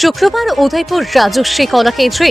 শুক্রবার উদয়পুর রাজস্বী কলাকেন্দ্রে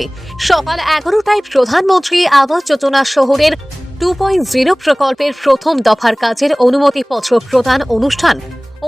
সকাল এগারোটায় প্রধানমন্ত্রী আবাস যোজনা শহরের টু পয়েন্ট জিরো প্রকল্পের প্রথম দফার কাজের অনুমতিপত্র প্রদান অনুষ্ঠান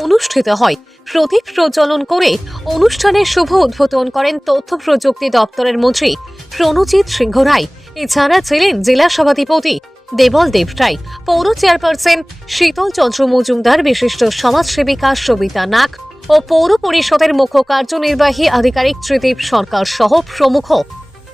অনুষ্ঠিত হয়। প্রদীপ প্রজ্বলন করে অনুষ্ঠানের শুভ উদ্বোধন করেন তথ্য প্রযুক্তি দপ্তরের মন্ত্রী প্রণজিৎ সিংহ রায়। এছাড়া ছিলেন জেলা সভাধিপতি দেবল দেব রায় পৌর চেয়ারপারসন শীতল চন্দ্র মজুমদার, বিশিষ্ট সমাজসেবিকা সবিতা নাগ ও পৌর পরিষদের মুখ্য কার্যনির্বাহী আধিকারিক ত্রিদীপ সরকার সহ প্রমুখ।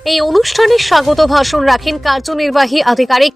এই অনুষ্ঠানে স্বাগত ভাষণ রাখেন কার্যনির্বাহী আধিকারিক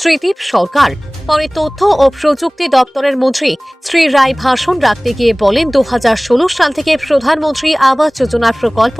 ত্রিদীপ সরকার। পরে তথ্য ও প্রযুক্তি দপ্তরের মন্ত্রী শ্রী রায় ভাষণ রাখতে গিয়ে বলেন দু হাজার ষোলো সাল থেকে প্রধানমন্ত্রী আবাস যোজনার প্রকল্প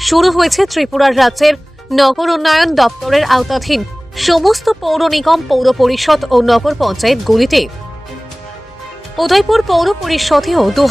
শুরু হয়েছে ত্রিপুরার রাজ্যের নগর উন্নয়ন দপ্তরের আওতাধীন। সমস্ত পৌর নিগম, পৌর পরিষদ ও নগর পঞ্চায়েতগুলিতে উদয়পুর পৌর পরিষদেও দু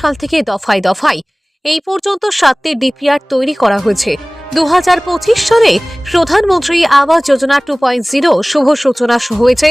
সাল থেকে দফায় দফায়। এই পর্যন্ত সাতটি ডিপিআর তৈরি করা হয়েছে। দু হাজার পঁচিশ সালে Pradhan Mantri Awas Yojana two point zero শুভ সূচনা হয়েছে।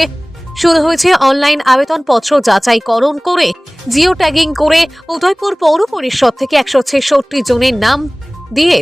শুরু হয়েছে অনলাইন আবেদনপত্র যাচাইকরণ করে জিও ট্যাগিং করে উদয়পুর পৌর পরিষদ থেকে একশো ছেষট্টি জনের নাম দিয়ে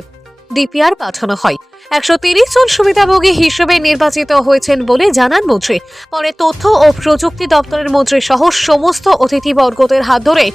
ডিপিআর পাঠানো হয়। একশো তিরিশ জন সুবিধাভোগী হিসেবে নির্বাচিত হয়েছেন বলে জানান মন্ত্রী। পরে তথ্য ও প্রযুক্তি দপ্তরের মন্ত্রী সহ সমস্ত অতিথিবর্গদের হাত ধরে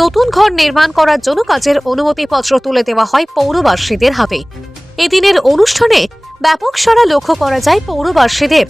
নতুন ঘর নির্মাণ করার জন্য কাজের অনুমতিপত্র তুলে দেওয়া হয় পৌরবাসীদের হাতে। এদিনের অনুষ্ঠানে ব্যাপক সারা লক্ষ্য করা যায় পৌরবাসীদের।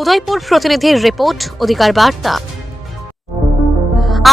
উদয়পুর প্রতিনিধির রিপোর্ট, অধিকার বার্তা।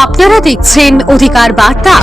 আপনারা দেখছেন অধিকার বার্তা।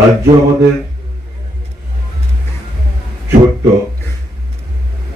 রাজ্য আমাদের ছোট্ট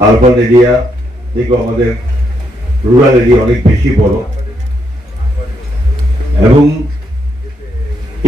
আরবান এরিয়া থেকে আমাদের রুরাল এরিয়া অনেক বেশি বড়। এবং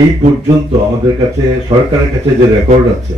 এই পর্যন্ত আমাদের কাছে, সরকারের কাছে যে রেকর্ড আছে,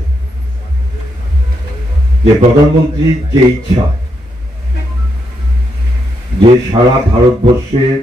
যে প্রধানমন্ত্রীর যে ইচ্ছা, যে সারা ভারতবর্ষের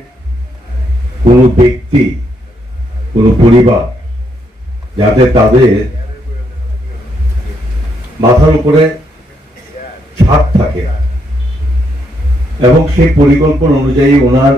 কোনো ব্যক্তি, কোনো পরিবার, যাতে তাদের মাথার উপরে ছাদ থাকে। এবং সেই পরিকল্পনা অনুযায়ী ওনার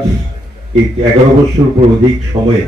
এই এগারো বছর উপর অধিক সময়ে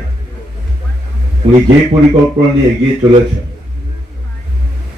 উনি যে পরিকল্পনা নিয়ে এগিয়ে চলেছেন,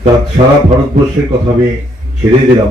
তার সারা ভারতবর্ষের কথা আমি ছেড়ে দিলাম।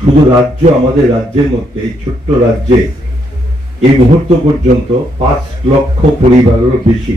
শুধু রাজ্য, আমাদের রাজ্যের মধ্যে, এই ছোট্ট রাজ্যে এই মুহূর্ত পর্যন্ত পাঁচ লক্ষ পরিবারেরও বেশি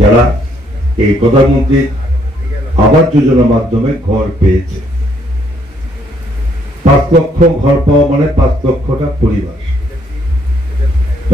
যারা এই প্রধানমন্ত্রীর আবাস যোজনার মাধ্যমে ঘর পেয়েছে। পাঁচ লক্ষ ঘর পাওয়া মানে পাঁচ লক্ষটা পরিবার।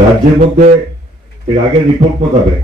রাজ্যের মধ্যে এর আগের রিপোর্ট মোতাবেক,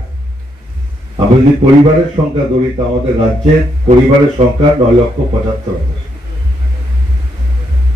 আমরা যদি পরিবারের সংখ্যা ধরি, তা আমাদের রাজ্যের পরিবারের সংখ্যা নয় লক্ষ পঁচাত্তর হাজার।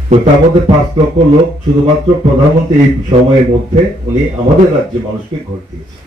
তো তার মধ্যে পাঁচ লক্ষ লোক শুধুমাত্র প্রধানমন্ত্রী এই সময়ের মধ্যে উনি আমাদের রাজ্যে মানুষকে ঘর দিয়েছে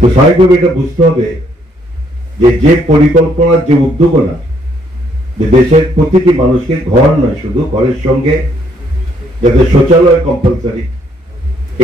তো স্বাভাবিকভাবে এটা বুঝতে হবে যে যে পরিকল্পনার যে উদ্যোগনা যে দেশের প্রতিটি মানুষকে ঘর নয়, শুধু ঘরের সঙ্গে যাদের শৌচালয় কম্পালসারি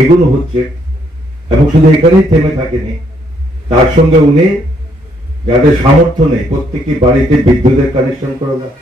এগুলো হচ্ছে, এবং শুধু এখানেই থেমে থাকেনি, তার সঙ্গে উনি যাদের সামর্থ্য নেই, প্রত্যেকটি বাড়িতে বিদ্যুতের কানেকশন করে দেওয়া,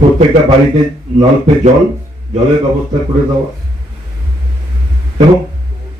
প্রত্যেকটা বাড়িতে নলপে জল, জলের ব্যবস্থা করে দেওয়া, এবং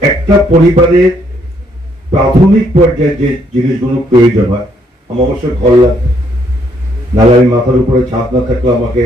একটা পরিবারের প্রাথমিক পর্যায়ে যে জিনিসগুলো প্রয়োজন হয়, আমার অবশ্য ঘর লাগবে নাহলে আমি মাথার উপরে ছাদ না থাকলে আমাকে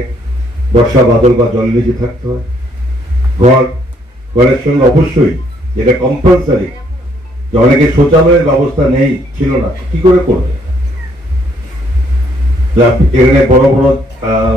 বর্ষা, বাদল বা জল নিচে থাকতে হয়। ঘর, ঘরের সঙ্গে অবশ্যই যেটা কম্পালসারি যে অনেকে শৌচালয়ের ব্যবস্থা নেই, ছিল না, কি করে করবে? এখানে বড় বড়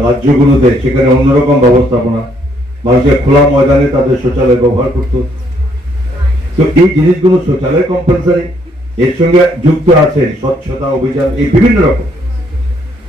রাজ্যগুলোতে সেখানে অন্যরকম ব্যবস্থাপনা। মানুষের খোলা ময়দানে তাদের শৌচালয় ব্যবহার করতে। তো এই জিনিসগুলো শৌচালয় কম্পালসারি এর সঙ্গে যুক্ত আছে স্বচ্ছতা অভিযান, এই বিভিন্ন রকম।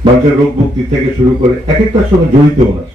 মানুষের রোগ মুক্তি থেকে শুরু করে এক একটার সঙ্গে জড়িত ওনার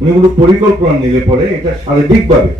উনি কোনো পরিকল্পনা নিলে পরে এটা শারীরিকভাবে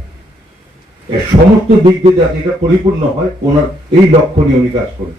সমস্ত দিক দিয়ে যাতে এটা পরিপূর্ণ হয়, ওনার এই লক্ষ্য নিয়ে উনি কাজ আবাস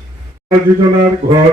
যোজনার ঘর,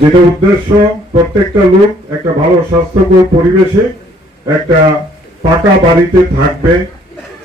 যেটা উদ্দেশ্য প্রত্যেকটা লোক একটা ভালো স্বাস্থ্যকর পরিবেশে একটা পাকা বাড়িতে থাকবে।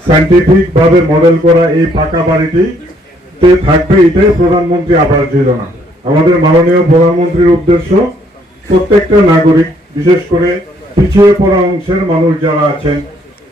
সাইন্টিফিক ভাবে মডেল করা এই পাকা বাড়িটি তে থাকবে এটাই প্রধানমন্ত্রী আবাস যোজনা। আমাদের মাননীয় প্রধানমন্ত্রীর উদ্দেশ্য প্রত্যেকটা নাগরিক, বিশেষ করে পিছিয়ে পড়া অংশের মানুষ যারা আছেন,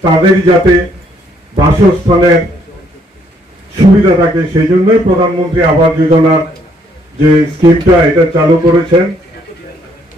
তাদের যাতে বাসস্থানের সুবিধা থাকে, সেই জন্যই প্রধানমন্ত্রী আবাস যোজনার যে স্কিমটা এটা চালু করেছেন।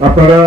আপনারা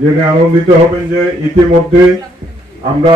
জেনে আনন্দিত হবেন যে ইতিমধ্যে আমরা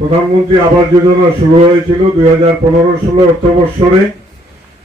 প্রধানমন্ত্রী আবাস যোজনা শুরু হয়েছিল দুই হাজার পনেরো ষোলো অর্থবৎসরে।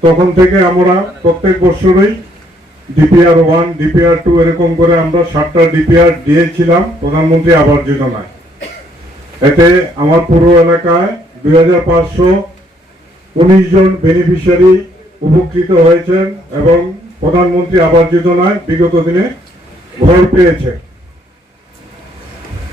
তখন থেকে আমরা প্রত্যেক বছরই ডিপিআর ওয়ান, ডিপিআর টু এরকম করে আমরা সাতটা ডিপিআর দিয়েছিলাম প্রধানমন্ত্রী আবাস যোজনায়। এতে আমার পুরো এলাকায় দুই হাজার পাঁচশো উনিশ জন বেনিফিশিয়ারি উপকৃত হয়েছেন এবং প্রধানমন্ত্রী আবাস যোজনায় বিগত দিনে ঘর পেয়েছে।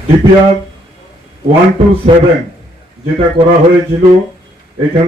ডিপিআর ওয়ান টু সেভেন যেটা করা হয়েছিল এখান